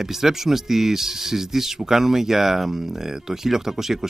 επιστρέψουμε στις συζητήσεις που κάνουμε για ε, το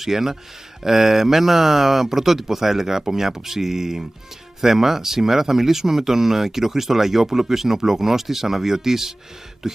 1821 ε, με ένα πρωτότυπο θα έλεγα από μια άποψη θέμα. Σήμερα θα μιλήσουμε με τον κύριο Χρήστο Λαγιόπουλο, ο οποίος είναι οπλογνώστης, αναβιωτής του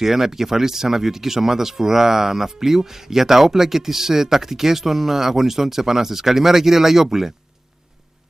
1821, επικεφαλής της αναβιωτικής ομάδας Φρουρά Ναυπλίου, για τα όπλα και τις ε, τακτικές των αγωνιστών της Επανάστασης. Καλημέρα κύριε Λαγιόπουλε.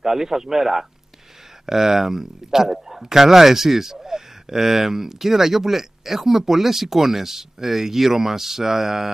Καλή σας μέρα. Ε, καλά εσείς. Ε, κύριε Ραγιόπουλε, έχουμε πολλές εικόνες ε, γύρω μας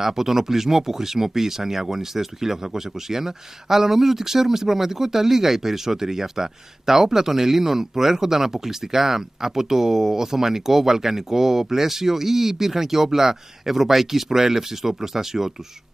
από τον οπλισμό που χρησιμοποίησαν οι αγωνιστές του 1821, αλλά νομίζω ότι ξέρουμε στην πραγματικότητα λίγα οι περισσότεροι για αυτά. Τα όπλα των Ελλήνων προέρχονταν αποκλειστικά από το Οθωμανικό, Βαλκανικό πλαίσιο ή υπήρχαν και όπλα ευρωπαϊκής προέλευσης στο οπλοστάσιό τους;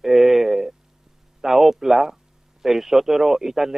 Ε, τα όπλα περισσότερο ήταν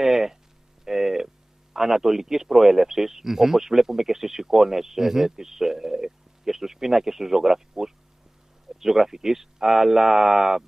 ανατολικής όπως βλέπουμε και στις εικόνες mm της, ε, και στους πίνακες του ζωγραφικούς, της ζωγραφικής, αλλά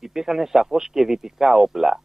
υπήρχαν σαφώς και δυτικά όπλα.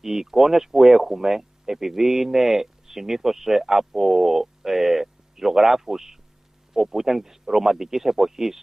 Οι εικόνες που έχουμε, επειδή είναι συνήθως ε, από ε, ζωγράφους όπου ήταν της ρομαντικής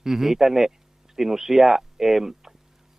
και ήταν στην ουσία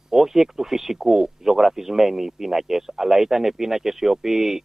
όχι εκ του φυσικού ζωγραφισμένοι οι πίνακες, αλλά ήταν πίνακες οι οποίοι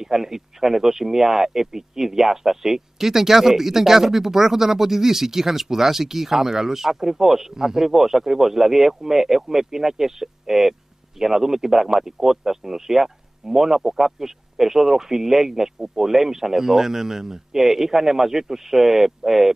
είχαν, είχαν δώσει μια επική διάσταση. Και ήταν και άνθρωποι, ε, ήταν, και άνθρωποι που προέρχονταν από τη Δύση, εκεί είχαν σπουδάσει, εκεί είχαν μεγαλώσει. Ακριβώς, ακριβώς, ακριβώς. Δηλαδή έχουμε, έχουμε πίνακες ε, για να δούμε την πραγματικότητα στην ουσία μόνο από κάποιους περισσότερο φιλέλληνες που πολέμησαν εδώ ναι, ναι, ναι, ναι. και είχαν μαζί τους ε, ε,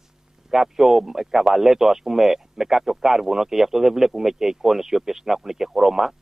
κάποιο καβαλέτο ας πούμε με κάποιο κάρβουνο και γι' αυτό δεν βλέπουμε και εικόνες οι οποίες να έχουν και χρώμα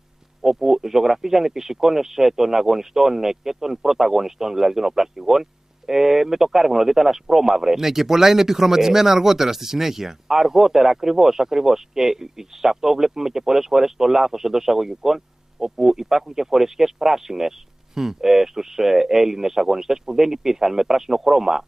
όπου ζωγραφίζανε τις εικόνες ε, των αγωνιστών ε, και των πρωταγωνιστών, δηλαδή των οπλαρχηγών, ε, με το κάρβουνο, δηλαδή ήταν ασπρόμαυρες. Ναι, και πολλά είναι επιχρωματισμένα ε, αργότερα στη συνέχεια. Αργότερα, ακριβώς, ακριβώς. Και σε αυτό βλέπουμε και πολλές φορές το λάθος εντός εισαγωγικών, όπου υπάρχουν και φορεσιές πράσινες mm. ε, στους ε, Έλληνες αγωνιστές που δεν υπήρχαν με πράσινο χρώμα.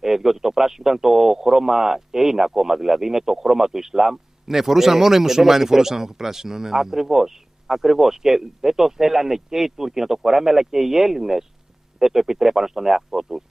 Ε, διότι το πράσινο ήταν το χρώμα και είναι ακόμα δηλαδή, είναι το χρώμα του Ισλάμ. Ναι, φορούσαν μόνο οι μουσουλμάνοι φορούσαν πράσινο. Ναι, ναι. Ακριβώς. Ακριβώς. Και δεν το θέλανε και οι Τούρκοι να το φοράμε, αλλά και οι Έλληνες δεν το επιτρέπανε στον εαυτό τους.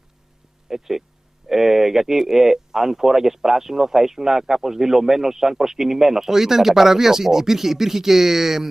Έτσι. Ε, γιατί ε, αν φόραγες πράσινο θα ήσουν κάπως δηλωμένος σαν προσκυνημένος. Ήταν και παραβίαση. Υπήρχε, υπήρχε, και,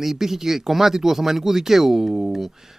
υπήρχε και κομμάτι του Οθωμανικού δικαίου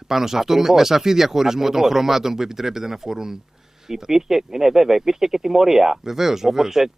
πάνω σε αυτό, με σαφή διαχωρισμό των χρωμάτων που επιτρέπεται να φορούν. Υπήρχε, ναι, βέβαια, υπήρχε και τιμωρία. Βεβαίως.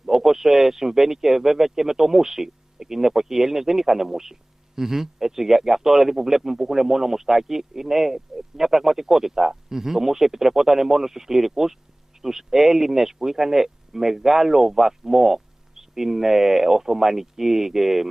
Όπως, ε, συμβαίνει και βέβαια και με το μουσι. Εκείνη την εποχή οι Έλληνες δεν είχαν μουσι. Mm-hmm. Έτσι, για, για, αυτό δηλαδή που βλέπουμε που έχουν μόνο μουστάκι είναι μια πραγματικότητα. Mm-hmm. Το μουσι επιτρεπόταν μόνο στους κληρικούς, στους Έλληνες που είχαν μεγάλο βαθμό στην ε, Οθωμανική ε, ε,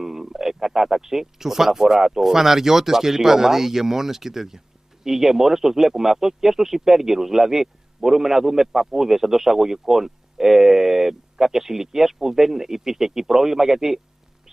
κατάταξη. Του φα... αφορά το φαναριώτες και λοιπά, δηλαδή ηγεμόνες και τέτοια. Οι ηγεμόνες τους βλέπουμε αυτό και στους υπέργυρους. Δηλαδή μπορούμε να δούμε παππούδες εντός αγωγικών ε, κάποιας ηλικίας που δεν υπήρχε εκεί πρόβλημα γιατί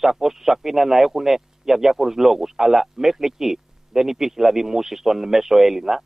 σαφώς τους αφήναν να έχουν για διάφορους λόγους. Αλλά μέχρι εκεί δεν υπήρχε δηλαδή μουσι στον μέσο Έλληνα,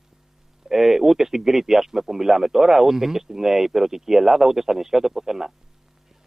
ε, ούτε στην Κρήτη, ας πούμε, που μιλάμε τώρα, και στην ε, υπηρετική Ελλάδα, ούτε στα νησιά, ούτε πουθενά.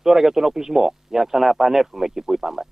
Τώρα για τον οπλισμό, για να ξαναεπανέλθουμε εκεί που είπαμε.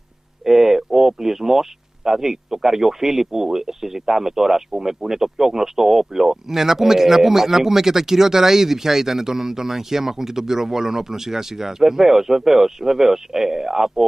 Ε, ο οπλισμός Δηλαδή το καριοφίλι που συζητάμε τώρα, ας πούμε, που είναι το πιο γνωστό όπλο. Ναι, να πούμε, ε, να πούμε, να πούμε και τα κυριότερα είδη ποια ήταν των, των αγχέμαχων και των πυροβόλων όπλων σιγά σιγά. Βεβαίως, βεβαίως. Βεβαίως. Ε, από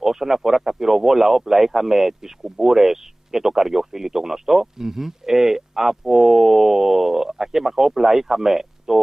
όσον αφορά τα πυροβόλα όπλα, είχαμε τις κουμπούρες και το καριοφίλι το γνωστό. Ε, από αχέμαχα όπλα είχαμε το,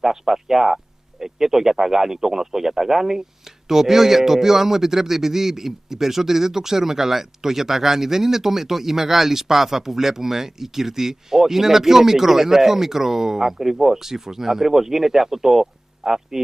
τα σπαθιά ε, και το γιαταγάνι, το γνωστό γιαταγάνι. Το οποίο, ε... το οποίο, αν μου επιτρέπετε, επειδή οι περισσότεροι δεν το ξέρουμε καλά, το γιαταγάνι δεν είναι το, το, η μεγάλη σπάθα που βλέπουμε, η κυρτή. Όχι, είναι ναι, ένα, πιο μικρό, γίνεται, ένα πιο μικρό ακριβώς, ξύφος. Ναι, ναι. Ακριβώς, γίνεται αυτό το, αυτή,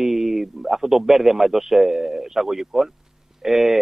αυτό το μπέρδεμα εντός εισαγωγικών. Ε,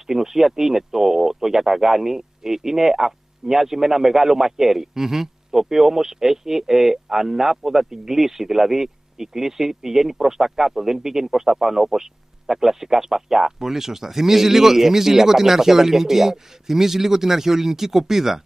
στην ουσία τι είναι το, το γιαταγάνι, ε, είναι, μοιάζει με ένα μεγάλο μαχαίρι, mm-hmm. το οποίο όμως έχει ε, ανάποδα την κλίση, δηλαδή η κλίση πηγαίνει προς τα κάτω, δεν πηγαίνει προς τα πάνω όπως τα κλασικά σπαθιά. Πολύ σωστά. Θυμίζει, λίγο, θυμίζει, λίγο την αρχαιοελληνική, θυμίζει λίγο την αρχαιοελληνική κοπίδα.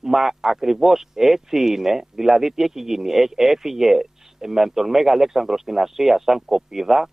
Μα ακριβώς έτσι είναι. Δηλαδή τι έχει γίνει. Έφυγε με τον Μέγα Αλέξανδρο στην Ασία σαν κοπίδα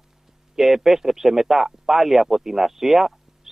και επέστρεψε μετά πάλι από την Ασία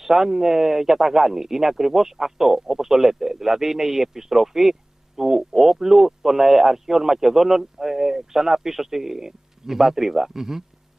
σαν ε, για τα γάνη. Είναι ακριβώς αυτό, όπως το λέτε. Δηλαδή είναι η επιστροφή του όπλου των ε, αρχαίων Μακεδόνων ε, ξανά πίσω στη, στην πατρίδα.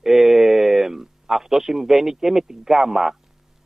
Ε, αυτό συμβαίνει και με την κάμα.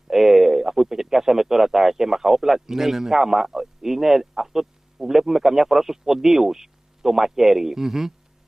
Ε, αφού πιάσαμε τώρα τα χέμαχα όπλα, ναι, είναι ναι, η κάμα. Είναι αυτό που βλέπουμε καμιά φορά στους ποντίους το μακερι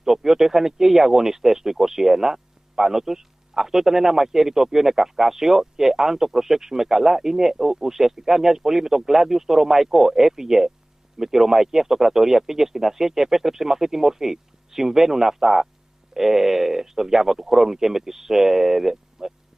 Το οποίο το είχαν και οι αγωνιστές του 21 πάνω τους. Αυτό ήταν ένα μαχαίρι το οποίο είναι καυκάσιο και αν το προσέξουμε καλά είναι ουσιαστικά μοιάζει πολύ με τον Κλάντιου στο Ρωμαϊκό. Έφυγε με τη Ρωμαϊκή Αυτοκρατορία, πήγε στην Ασία και επέστρεψε με αυτή τη μορφή. Συμβαίνουν αυτά ε, στο διάβα του χρόνου και με τις, ε,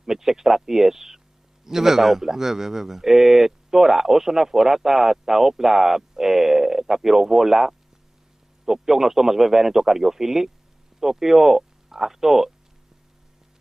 με τις εκστρατείες και με τα όπλα. Βέβαια, βέβαια. Ε, τώρα, όσον αφορά τα, τα όπλα, ε, τα πυροβόλα, το πιο γνωστό μας βέβαια είναι το καριοφύλι, το οποίο αυτό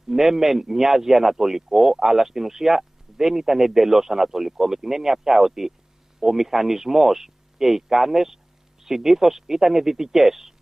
ναι μεν μοιάζει ανατολικό, αλλά στην ουσία δεν ήταν εντελώς ανατολικό, με την έννοια πια ότι ο μηχανισμός και οι κάνες συνήθως ήταν δυτικές.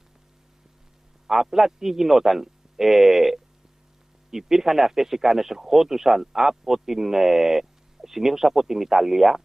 Απλά τι γινόταν. Ε, υπήρχαν αυτές οι κάνες, ερχόντουσαν από την, ε, συνήθως από την ιταλια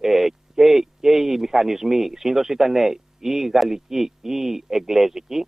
ε, και, και οι μηχανισμοί συνήθως ήταν ή γαλλικοί ή εγγλέζικοι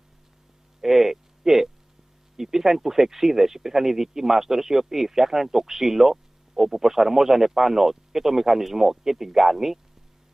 ε, και υπήρχαν τουφεξίδες, υπήρχαν ειδικοί μάστορες οι οποίοι φτιάχναν το ξύλο όπου προσαρμόζανε πάνω και το μηχανισμό και την κάνη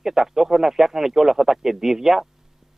και ταυτόχρονα φτιάχνανε και όλα αυτά τα κεντίδια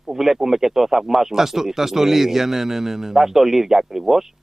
που βλέπουμε και το θαυμάζουμε τα, στο, τα στολίδια, ναι, ναι, ναι, ναι. Τα στολίδια ακριβώς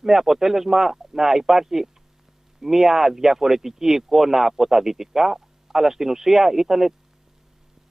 με αποτέλεσμα να υπάρχει μια διαφορετική εικόνα από τα δυτικά αλλά στην ουσία ήταν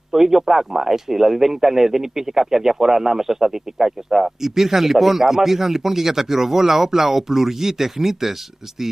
το ίδιο πράγμα. Έτσι. Δηλαδή δεν, ήταν, δεν υπήρχε κάποια διαφορά ανάμεσα στα δυτικά και στα. Υπήρχαν, λοιπόν, υπήρχαν λοιπόν και για τα πυροβόλα όπλα οπλουργοί τεχνίτες στη,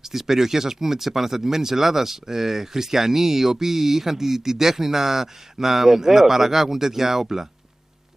στις περιοχές ας πούμε της επαναστατημένης Ελλάδας ε, χριστιανοί οι οποίοι είχαν την τη τέχνη να, να, να παραγάγουν τέτοια όπλα.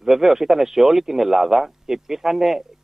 Βεβαίως ήταν σε όλη την Ελλάδα και υπήρχαν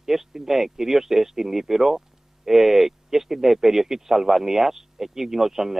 και στην, ε, κυρίως ε, στην Ήπειρο ε, και στην ε, περιοχή της Αλβανίας. Εκεί γινόντουσαν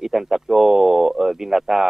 ήταν τα πιο ε, δυνατά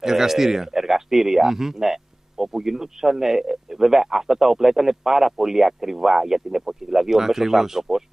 ε, εργαστήρια, εργαστήρια ναι, όπου γινόντουσαν, ε, βέβαια αυτά τα όπλα ήταν πάρα πολύ ακριβά για την εποχή. Δηλαδή ο μέσος άνθρωπος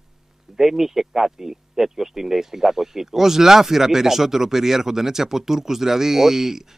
δεν είχε κάτι τέτοιο στην, στην κατοχή του. Ως λάφυρα περισσότερο περιέρχονταν έτσι από Τούρκους δηλαδή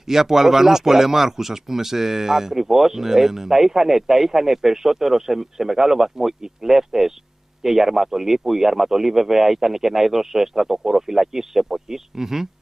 ή από Αλβανούς πολεμάρχους ας πούμε σε... Ακριβώς. Ναι, ναι, ναι, τα, είχαν, τα είχαν περισσότερο σε, σε μεγάλο βαθμό οι κλέφτες και η Αρματολή, που η Αρματολή βέβαια ήταν και ένα είδος ε, στρατοχωροφυλακής της εποχης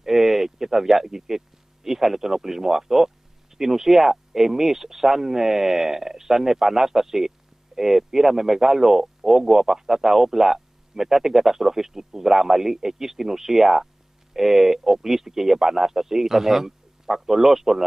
ε, και, τα και είχαν τον οπλισμό αυτό. Στην ουσία εμείς σαν, ε, σαν επανάσταση ε, πήραμε μεγάλο όγκο από αυτά τα όπλα μετά την καταστροφή του, του Δράμαλη. Εκεί στην ουσία ε, οπλίστηκε η επανάσταση. Ήταν uh-huh. πακτολός των,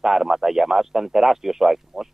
τα άρματα για μας, ήταν τεράστιος ο αριθμός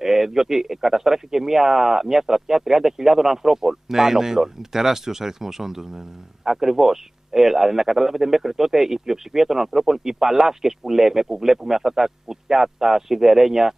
ε, διότι καταστράφηκε μια, μια στρατιά 30.000 ανθρώπων ναι, πάνω είναι τεράστιος αριθμός όντως. Ναι, ναι. ναι. Ακριβώς. Ε, να καταλάβετε μέχρι τότε η πλειοψηφία των ανθρώπων, οι παλάσκες που λέμε, που βλέπουμε αυτά τα κουτιά, τα σιδερένια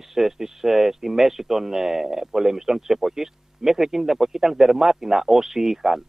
στις, ε, στις, ε, στη μέση των ε, πολεμιστών της εποχής, μέχρι εκείνη την εποχή ήταν δερμάτινα όσοι είχαν.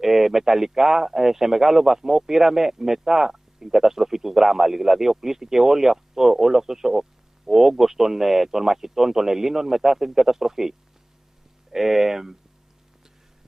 Ε, μεταλλικά σε μεγάλο βαθμό πήραμε μετά την καταστροφή του Δράμαλη. Δηλαδή οπλίστηκε όλο αυτό, όλο αυτός ο, ο όγκος των, ε, των μαχητών των Ελλήνων μετά αυτή την καταστροφή. Ε,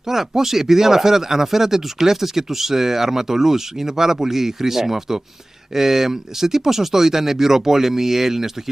Τώρα, πώς, επειδή Αναφέρατε, αναφέρατε τους κλέφτες και τους ε, αρματολούς, είναι πάρα πολύ χρήσιμο ναι. αυτό. Ε, σε τι ποσοστό ήταν εμπειροπόλεμοι οι Έλληνες το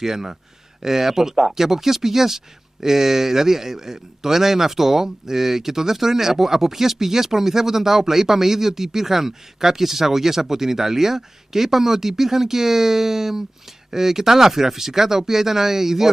1821 ε, από, και από ποιες πηγές, ε, δηλαδή ε, το ένα είναι αυτό και το δεύτερο είναι ναι. από, από ποιες πηγές προμηθεύονταν τα όπλα. Είπαμε ήδη ότι υπήρχαν κάποιες εισαγωγές από την Ιταλία και είπαμε ότι υπήρχαν και ε, και τα λάφυρα φυσικά, τα οποία ήταν ε, ιδίω.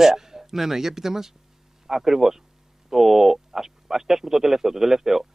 Ναι, ναι, για πείτε μας. Ακριβώς. Το... Ας, ας πιάσουμε το τελευταίο, το τελευταίο.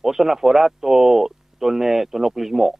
Όσον αφορά το, τον, ε, τον οπλισμό,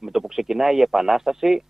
με το που ξεκινάει η Επανάσταση,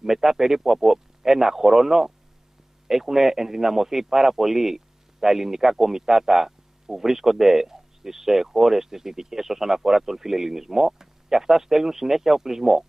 μετά περίπου από ένα χρόνο έχουν ενδυναμωθεί πάρα πολύ τα ελληνικά κομιτάτα που βρίσκονται στις χώρες τις δυτικές όσον αφορά τον φιλελληνισμό και αυτά στέλνουν συνέχεια οπλισμό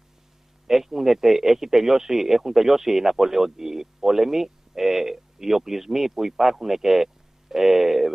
έχουν, έχει τελειώσει, έχουν τελειώσει οι Ναπολεόντιοι πόλεμοι. Ε, οι οπλισμοί που υπάρχουν και ε,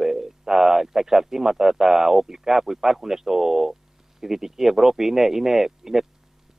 τα, τα εξαρτήματα, τα οπλικά που υπάρχουν στο, στη Δυτική Ευρώπη είναι, είναι, είναι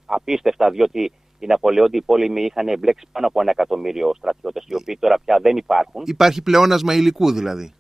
απίστευτα διότι οι Ναπολεόντιοι πόλεμοι είχαν μπλέξει πάνω από ένα εκατομμύριο στρατιώτες, οι οποίοι τώρα πια δεν υπάρχουν. Υπάρχει πλεόνασμα υλικού δηλαδή.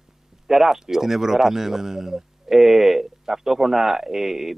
Τεράστιο. Στην Ευρώπη, τεράστιο. ναι, ναι, ναι. ναι. Ε, ταυτόχρονα ε,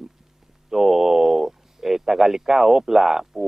το, ε, τα γαλλικά όπλα που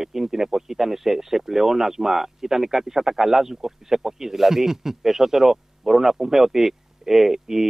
εκείνη την εποχή ήταν σε, σε πλεόνασμα ήταν κάτι σαν τα καλάζικοφ της εποχής. Δηλαδή περισσότερο μπορούμε να πούμε ότι ε, οι,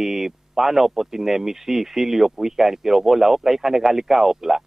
πάνω από την ε, μισή φίλιο που είχαν πυροβόλα όπλα είχαν γαλλικά όπλα.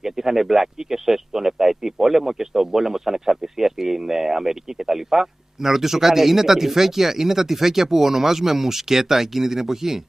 Γιατί είχαν εμπλακεί και στον Επταετή πόλεμο και στον πόλεμο της ανεξαρτησίας στην ε, Αμερική κτλ. Να ρωτήσω κάτι, είναι τα, τυφέκια, είναι τα τυφέκια που ονομάζουμε μουσκέτα εκείνη την εποχή;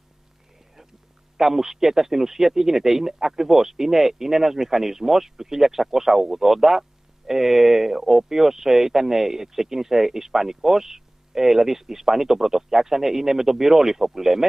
Τα μουσκέτα στην ουσία τι γίνεται, είναι, ακριβώς, είναι, είναι ένας μηχανισμός του 1680 ε, ο οποίος ε, ήταν, ε, ξεκίνησε ισπανικός, ε, δηλαδή οι Ισπανοί τον πρωτοφτιάξανε, είναι με τον πυρόλιθο που λέμε.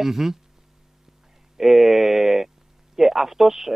Ε, και αυτός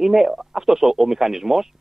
είναι αυτός ο, ο μηχανισμός.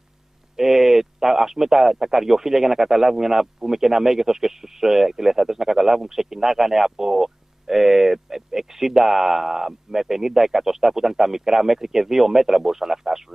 Ε, τα, ας πούμε τα, τα καριοφύλια για να καταλάβουν, για να πούμε και ένα μέγεθος και στους ε, να καταλάβουν, ξεκινάγανε από ε, 60 με 50 εκατοστά που ήταν τα μικρά μέχρι και 2 μέτρα μπορούσαν να φτάσουν.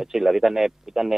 Έτσι, δηλαδή ήταν, ήταν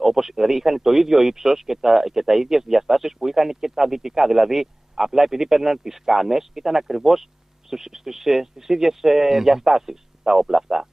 όπως, δηλαδή είχαν το ίδιο ύψος και τα, και τα ίδιες διαστάσεις που είχαν και τα δυτικά. Δηλαδή απλά επειδή παίρναν τις κάνες ήταν ακριβώς στους, στους, ε, στις ίδιες mm-hmm. διαστάσεις τα όπλα αυτά.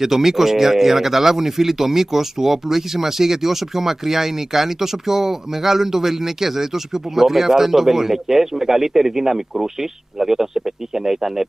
Και το μήκος, ε... για, για, να καταλάβουν οι φίλοι, το μήκος του όπλου έχει σημασία γιατί όσο πιο μακριά είναι η κάνη, τόσο πιο μεγάλο είναι το βεληνικέ. Δηλαδή τόσο πιο, πιο μακριά φτάνει το βεληνικέ, μεγαλύτερη δύναμη κρούσης. Δηλαδή όταν σε πετύχαινε ήταν, ε,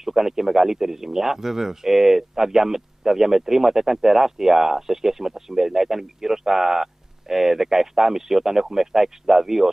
σου έκανε και μεγαλύτερη ζημιά. Ε, τα, δια, τα διαμετρήματα ήταν τεράστια σε σχέση με τα σημερινά. Ήταν γύρω στα ε, 17,5 όταν έχουμε 7,62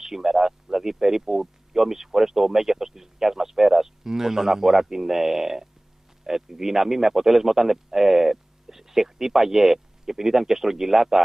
σήμερα. Δηλαδή περίπου 2,5 φορές το μέγεθος της δικιάς μας σφαίρας ναι, όσον ναι, ναι, αφορά την. Ε, ε, τη δύναμη με αποτέλεσμα όταν ε, σε χτύπαγε και επειδή ήταν και στρογγυλά τα,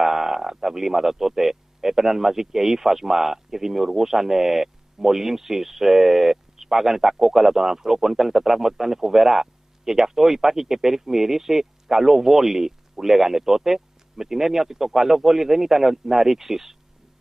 τα βλήματα τότε έπαιρναν μαζί και ύφασμα και δημιουργούσαν ε, μολύνσεις, ε, σπάγανε τα κόκαλα των ανθρώπων, ήταν τα τραύματα ήταν φοβερά. Και γι' αυτό υπάρχει και περίφημη ρίση καλό βόλι που λέγανε τότε, με την έννοια ότι το καλό βόλι δεν ήταν να ρίξεις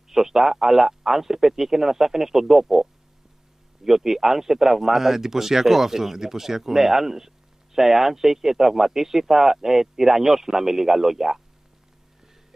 σωστά, αλλά αν σε πετύχαινε να σε άφηνε στον τόπο. Διότι αν σε τραυμάτα. εντυπωσιακό αυτό. εντυπωσιακό. Ναι, αν, σε, αν σε είχε τραυματίσει θα ε, τυραννιώσουν με λίγα λόγια.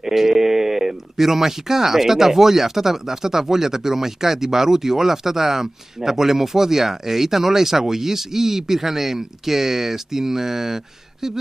Ε, πυρομαχικά, ναι, αυτά, τα βόλια, αυτά, τα, αυτά τα βόλια, τα πυρομαχικά, την παρούτη, όλα αυτά τα, ναι. τα πολεμοφόδια ε, ήταν όλα εισαγωγής ή υπήρχαν και στην, ε,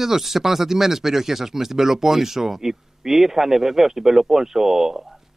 εδώ, στις επαναστατημένες περιοχές, ας πούμε, στην Πελοπόννησο; Υ, υπήρχαν βεβαίως στην Πελοπόννησο,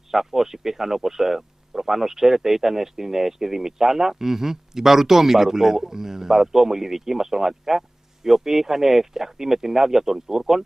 σαφώς υπήρχαν όπως ε, προφανώς ξέρετε ήταν στην, ε, στη Δημητσάνα. Mm-hmm. Η Παρουτόμιλη που λέτε. Ναι, ναι. Η Παρουτόμιλη δική μας πραγματικά οι οποίοι είχαν φτιαχτεί με την άδεια των Τούρκων.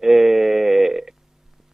Ε,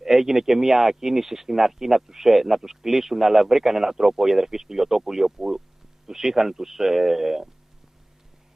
έγινε και μια κίνηση στην αρχή να τους, ε, να τους κλείσουν, αλλά βρήκαν έναν τρόπο οι αδερφοί Σπηλιοτόπουλοι όπου τους είχαν τους, ε,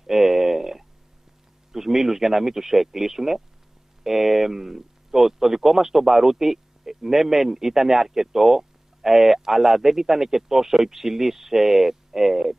ε, τους μήλους για να μην τους ε, κλείσουν. Ε, το, το δικό μας το μπαρούτι, ναι μεν ήταν αρκετό, αλλά δεν ήταν και τόσο υψηλής ε,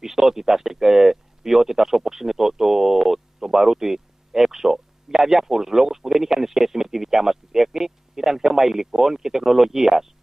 πιστότητας και ποιότητας όπως είναι το, το, το μπαρούτι έξω. Για διάφορους λόγους που δεν είχαν σχέση με τη δικιά μας τη τέχνη, ήταν θέμα υλικών και τεχνολογίας.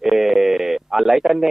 Ε, αλλά ήταν,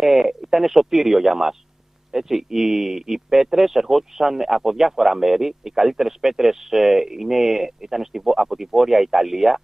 ήταν σωτήριο για μας. Έτσι, οι, οι πέτρες ερχόντουσαν από διάφορα μέρη. Οι καλύτερες πέτρες ε, ήταν στη, από τη Βόρεια Ιταλία,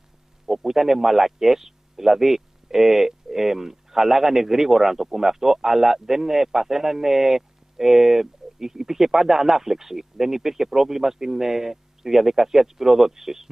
όπου ήταν μαλακές, δηλαδή ε, ε, χαλάγανε γρήγορα να το πούμε αυτό, αλλά δεν ε, παθαίνανε ε, υπήρχε πάντα ανάφλεξη. Δεν υπήρχε πρόβλημα στην, ε, στη διαδικασία της πυροδοτησης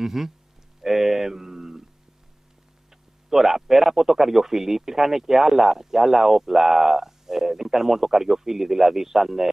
Ε, τώρα, πέρα από το καριοφύλι υπήρχαν και άλλα, και άλλα όπλα. Ε, δεν ήταν μόνο το καριοφύλι δηλαδή σαν, ε,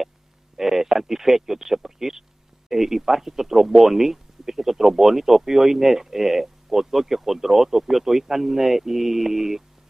ε σαν τυφέκιο της εποχής. Ε, υπάρχει το τρομπόνι, υπήρχε το τρομπόνι το οποίο είναι ε, κοντό και χοντρό, το οποίο το είχαν οι,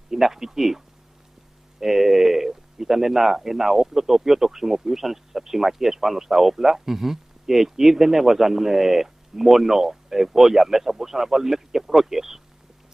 οι ναυτικοί. Ε, ήταν ένα, ένα όπλο το οποίο το χρησιμοποιούσαν στις αψημακίες πάνω στα οπλα και εκεί δεν έβαζαν ε, μόνο ε, βόλια μέσα, μπορούσαν να βάλουν μέχρι και πρόκες.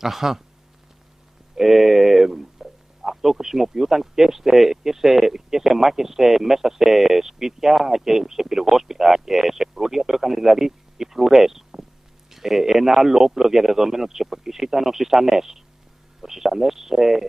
Αχα. Ε, αυτό χρησιμοποιούταν και σε, και σε, και σε μάχες μέσα σε σπίτια και σε πυργόσπιτα και σε φρούρια, το έκανε δηλαδή οι φρουρές. Ε, ένα άλλο όπλο διαδεδομένο της εποχής ήταν ο Σισανές. Ο Σισανές ε,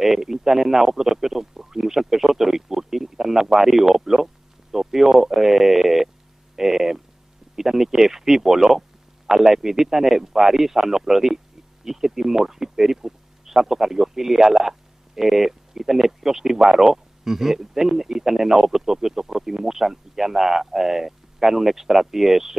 ε, ήταν ένα όπλο το οποίο το χρησιμοποιούσαν περισσότερο οι Τούρκοι. Ήταν ένα βαρύ όπλο, το οποίο ε, ε, ήταν και ευθύβολο, αλλά επειδή ήταν βαρύ σαν όπλο, δηλαδή είχε τη μορφή περίπου σαν το καριοφύλι, αλλά ε, ήταν πιο στιβαρο ε, δεν ήταν ένα όπλο το οποίο το προτιμούσαν για να ε, κάνουν εκστρατείες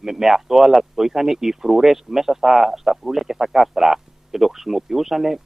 με, με, αυτό, αλλά το είχαν οι φρουρές μέσα στα, στα φρούλια και στα κάστρα και το χρησιμοποιούσαν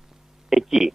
εκεί.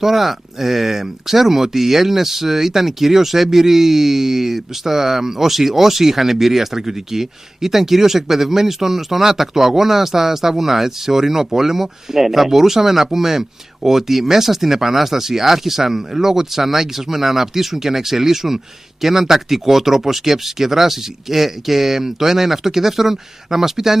Τώρα, ε, ξέρουμε ότι οι Έλληνες ε, ήταν κυρίως έμπειροι, στα, όσοι, όσοι είχαν εμπειρία στρατιωτική, ήταν κυρίως εκπαιδευμένοι στον, στον άτακτο αγώνα στα, στα βουνά, έτσι, σε ορεινό πόλεμο. Ναι, ναι. Θα μπορούσαμε να πούμε ότι μέσα στην Επανάσταση άρχισαν λόγω της ανάγκης ας πούμε, να αναπτύσσουν και να εξελίσσουν και έναν τακτικό τρόπο σκέψης και δράσης και, και το ένα είναι αυτό και δεύτερον να μας πείτε αν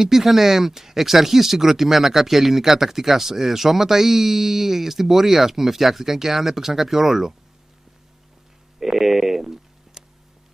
υπήρχαν εξ αρχής συγκροτημένα κάποια ελληνικά τακτικά ε, σώματα ή στην πορεία ας πούμε φτιάχτηκαν και αν έπαιξαν κάποιο ρόλο. Ε,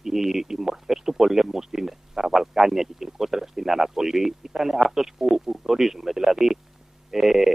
οι, οι μορφές του πολέμου στην, στα Βαλκάνια και γενικότερα στην Ανατολή ήταν αυτός που, που γνωρίζουμε. Δηλαδή ε,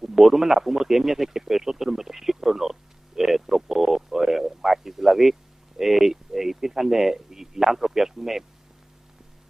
που μπορούμε να πούμε ότι έμοιαζε και περισσότερο με το σύγχρονο ε, τρόπο ε, μάχης. Δηλαδή ε, ε υπήρχαν οι, οι άνθρωποι ας πούμε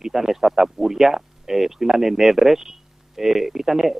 ήταν στα ταμπούρια, ε, στείνανε νέδρες, ε, ήταν ένας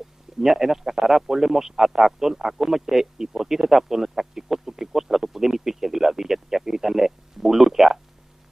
καθαρά πόλεμος ατάκτων, ακόμα και υποτίθεται από τον τακτικό τουρκικό στρατό που δεν υπήρχε δηλαδή, γιατί και αυτοί ήταν μπουλούκια.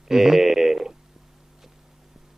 Ε,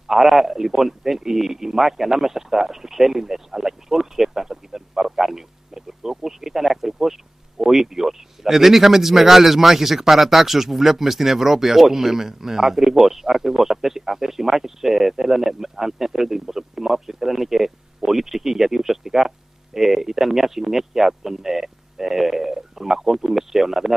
άρα λοιπόν δεν, η, η μάχη ανάμεσα στα, στους Έλληνες αλλά και σε όλους τους έφτανες από την Παροκάνιου με τους Τούρκους ήταν ακριβώς ο ίδιος. Ε, δηλαδή, δεν είχαμε τις ε, μεγάλες μάχες εκ παρατάξεως που βλέπουμε στην Ευρώπη ας όχι, πούμε. Ναι, ναι. Ακριβώς, ακριβώς. Αυτές, αυτές οι μάχες ε, θέλανε, αν θέλετε την προσωπική μου άποψη, θέλανε και πολύ ψυχή γιατί ουσιαστικά ε, ήταν μια συνέχεια των, ε, ε, των μαχών του Μεσαίωνα. Δεν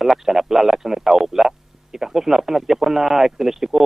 αλλάξανε απλά, αλλάξανε τα όπλα και καθόσουν απέναντι από ένα εκτελεστικό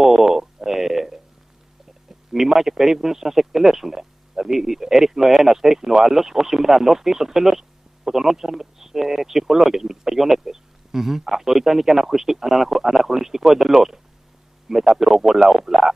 ε, τμήμα και περίπου να σε εκτελέσουν. Δηλαδή έριχνε ο ένας, έριχνε ο άλλος, όσοι μείναν όρθιοι, στο τέλος σκοτωνόντουσαν με τις ε, ψυχολόγες, με τις παγιονέτες. Mm-hmm. Αυτό ήταν και αναχρονιστικό εντελώς με τα πυροβόλα όπλα.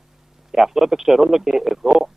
Και αυτό έπαιξε ρόλο και εδώ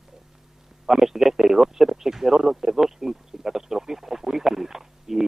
Πάμε στη δεύτερη ερώτηση. Έπαιξε και ρόλο και εδώ στην, στην καταστροφή όπου είχαν οι,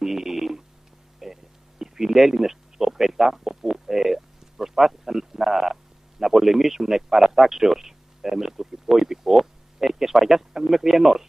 ε, οι φιλέλληνες στο ΠΕΤΑ, όπου ε, προσπάθησαν να, να πολεμήσουν εκ παρατάξεως ε, με το τουρκικό υπηκό ε, και σφαγιάστηκαν μέχρι ενός.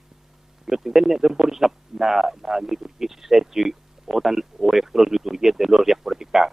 Διότι δεν, δεν μπορείς να, να, να λειτουργήσεις έτσι όταν ο εχθρός λειτουργεί εντελώς διαφορετικά.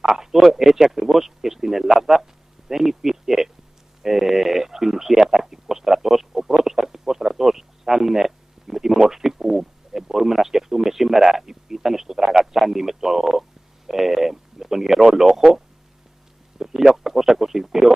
Αυτό έτσι ακριβώς και στην Ελλάδα δεν υπήρχε ε, στην ουσία τακτικό στρατό. Ο πρώτο τακτικό στρατό, σαν ε, με τη μορφή που ε, μπορούμε να σκεφτούμε σήμερα, ήταν στο Τραγατσάνι με, το, ε, με τον Ιερό Λόχο. Το 1822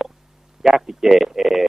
φτιάχτηκε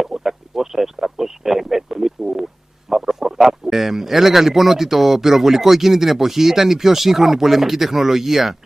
ο τακτικός στρατός με τομή του Μαυροκορδάτου. Ε, έλεγα λοιπόν ότι το πυροβολικό εκείνη την εποχή ήταν η πιο σύγχρονη πολεμική τεχνολογία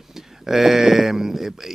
ε,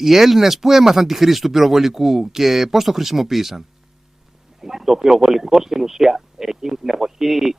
οι Έλληνες που έμαθαν τη χρήση του πυροβολικού και πώς το χρησιμοποίησαν; Το πυροβολικό στην ουσία εκείνη την εποχή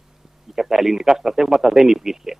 για τα ελληνικά στρατεύματα δεν υπήρχε.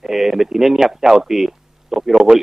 Ε, με την έννοια πια ότι το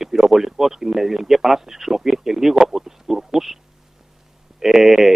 πυροβολικό στην Ελληνική Επανάσταση χρησιμοποιήθηκε λίγο από τους Τούρκους ε,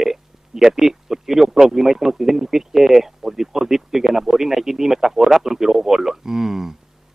γιατί το κύριο πρόβλημα ήταν ότι δεν υπήρχε οδικό δίκτυο για να μπορεί να γίνει η μεταφορά των πυροβόλων. Mm.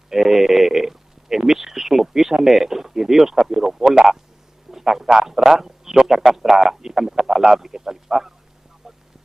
Ε, εμείς χρησιμοποιήσαμε κυρίως τα πυροβόλα στα κάστρα, σε όποια κάστρα είχαμε καταλάβει κτλ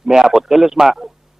με αποτέλεσμα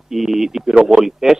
οι, οι πυροβολητές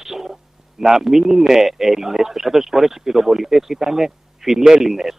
να μην είναι Έλληνες. Περισσότερες φορές οι πυροβολητές ήταν φιλέλληνες.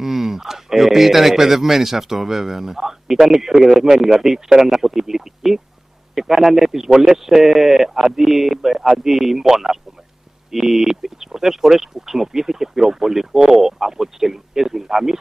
Mm. Οι οποίοι ήταν ε, εκπαιδευμένοι σε αυτό, βέβαια. Ναι. Ήταν εκπαιδευμένοι, δηλαδή ξέραν από την πληθυκή και κάνανε τις βολές ε, αντί, αντί ημών, ας πούμε. Οι, τις πρώτες φορές που χρησιμοποιήθηκε πυροβολικό από τις ελληνικές δυνάμεις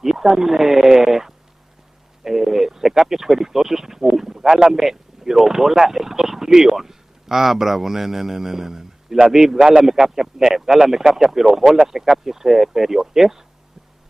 ήταν ε, ε, σε κάποιες περιπτώσεις που βγάλαμε πυροβόλα εκτός πλοίων. Α, μπράβο, ναι, ναι, ναι, ναι, ναι. Ναι. Δηλαδή βγάλαμε κάποια, ναι, βγάλαμε κάποια πυροβόλα σε κάποιες ε, περιοχές.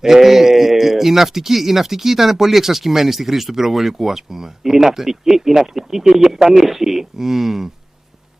Ε, η, ναυτική, η ναυτική ήταν πολύ εξασκημένη στη χρήση του πυροβολικού, ας πούμε. Η, ναυτική, η ναυτική και η επτανήση. Mm.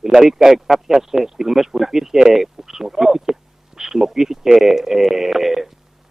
Δηλαδή κα, κάποιες στιγμές που υπήρχε, που χρησιμοποιήθηκε, χρησιμοποιήθηκε ε,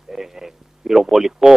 ε, πυροβολικό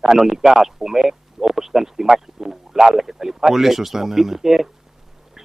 κανονικά, ας πούμε, όπως ήταν στη μάχη του Λάλα και τα λοιπά. Πολύ σωστά, ναι, ναι.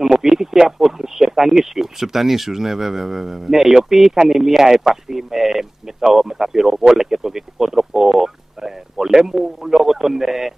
Χρησιμοποιήθηκε από τους Επτανήσιους. Τους Επτανήσιους, ναι, βέβαια, βέβαια. Ναι, οι οποίοι είχαν μια επαφή με, με, το, με τα πυροβόλα και το δυτικό τρόπο ε, πολέμου λόγω των, ε,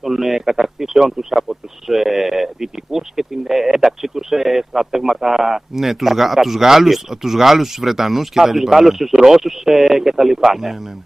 των ε, κατακτήσεών τους από τους ε, δυτικούς και την ε, ένταξή τους σε στρατεύματα... Ναι, τους, γα, τους, Γάλλους, τους Γάλλους, τους Βρετανούς και τα λοιπά. Τους Γάλλους, τους Ρώσους ε, και τα λοιπά, ναι. ναι, ναι, ναι.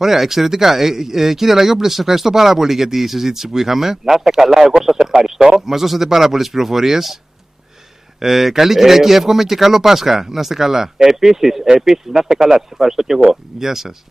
Ωραία, εξαιρετικά. Ε, ε, κύριε Λαγιόπουλε, σας ευχαριστώ πάρα πολύ για τη συζήτηση που είχαμε. Να είστε καλά, εγώ σας ευχαριστώ. Μας δώσατε πάρα πολλές πληροφορίες. Ε, καλή Κυριακή, ε, εύχομαι και καλό Πάσχα. Να είστε καλά. Επίσης, επίσης, να είστε καλά. Σας ευχαριστώ και εγώ. Γεια σας.